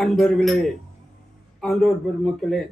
அன்பர்களே ஆண்டோர் பெருமக்களே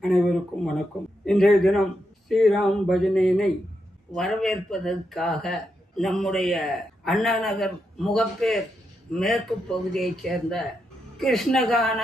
அனைவருக்கும் வணக்கம். இன்றைய தினம் ஸ்ரீராம் பஜனையினை வரவேற்பதற்காக நம்முடைய அண்ணா நகர் முகப்பேர் மேற்கு பகுதியைச் சேர்ந்த கிருஷ்ணகான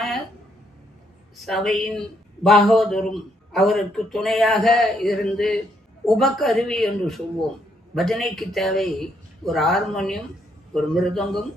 சபையின் பாகவதரும் அவருக்கு துணையாக இருந்து உபக்கருவி என்று சொல்வோம். பஜனைக்கு தேவை ஒரு ஹார்மோனியம் ஒரு மிருதங்கம்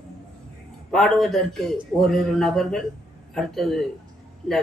பாடுவதற்கு ஓரிரு நபர்கள் அடுத்தது இந்த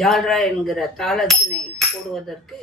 ஜால்ரா என்கிற தாளத்தினை போடுவதற்கு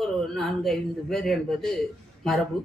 ஒரு நான்கு ஐந்து பேர் என்பது மரபு.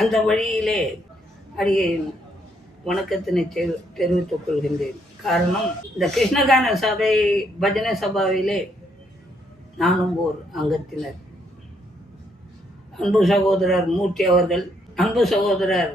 அந்த வழியிலே அடியை வணக்கத்தினை தெரி தெரிவித்துக் கொள்கின்றேன். காரணம் இந்த கிருஷ்ணகான சபை பஜனை சபாவிலே நானும் ஓர் அங்கத்தினர். அன்பு சகோதரர் மூர்த்தி அவர்கள் அன்பு சகோதரர்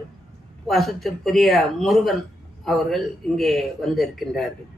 வாசத்திற்குரிய முருகன் அவர்கள் இங்கே வந்திருக்கின்றார்கள்.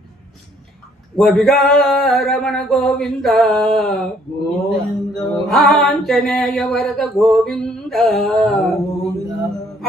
கோபிகா ரமண கோவிந்தா ஆஞ்சநேய வரத கோவிந்தா.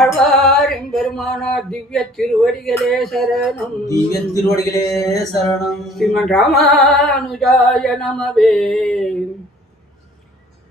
ஆழ்வாரின் பெருமானார் திவ்ய திருவடிகளே சரணம். திவ்ய திருவடிகளே சரணம். ஸ்ரீமன் ராமானுஜாய நமவே.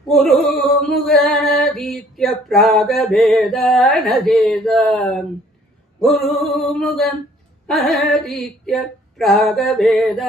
குரு முகனதீத்ய பிராகபேதனதேதம் குரு முகம் அனதீத்ய பிராகபேதேதம்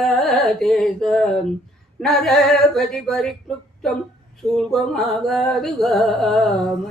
நரபதி பரிக்ளுப்தம் சூர்வமாகாது காம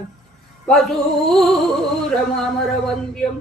பசூரமாமரவந்தியம்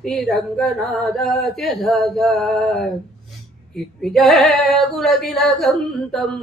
ஸ்ரீரங்கநாதாத்யசாதா விஜயகுலதிலகம் தம்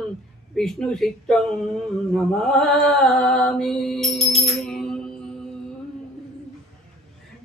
விஷ்ணு சித்தம் நமாமி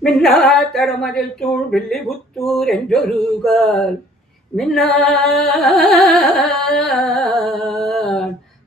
மின்னா தடமதில் தூள் வில்லி வில்லிபுத்தூர் என்றொருகால். மின்னா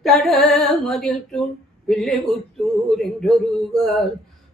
தடமதில் தூள் வில்லி வில்லிபுத்தூர் என்றொருகால்.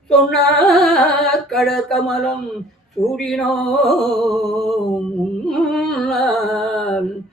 சொன்னார் கடற்கமலம் சூடினோம் முன்னால்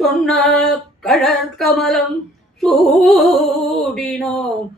சொன்ன கடற்கமலம் சூடினோம்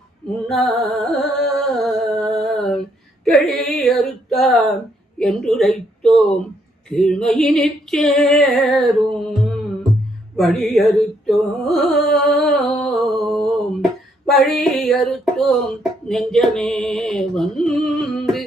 முன்னால் கிழியறுத்தான் என்றுரைத்தோம். கீழ்மையினிற் சேரும் வழியறுத்தோம் வழியறுத்தோம் நெஞ்சமே வந்து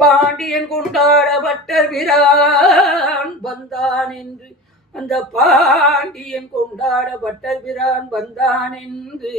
பாண்டியன் கொண்டாடப்பட்ட விரான் வந்தான் என்று அந்த பாண்டியன் கொண்டாடப்பட்ட விரான் வந்தான் என்று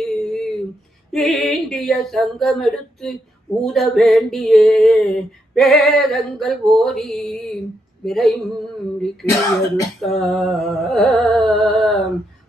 இந்திய சங்கம் எடுத்து ஊத வேண்டியே வேதங்கள் ஓதி விரைந்து கிழியறுத்தான்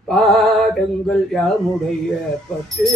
பாதங்கள் யாமுடைய பற்று.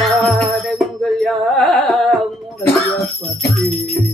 பாதங்கள் யாமுடைய பற்று.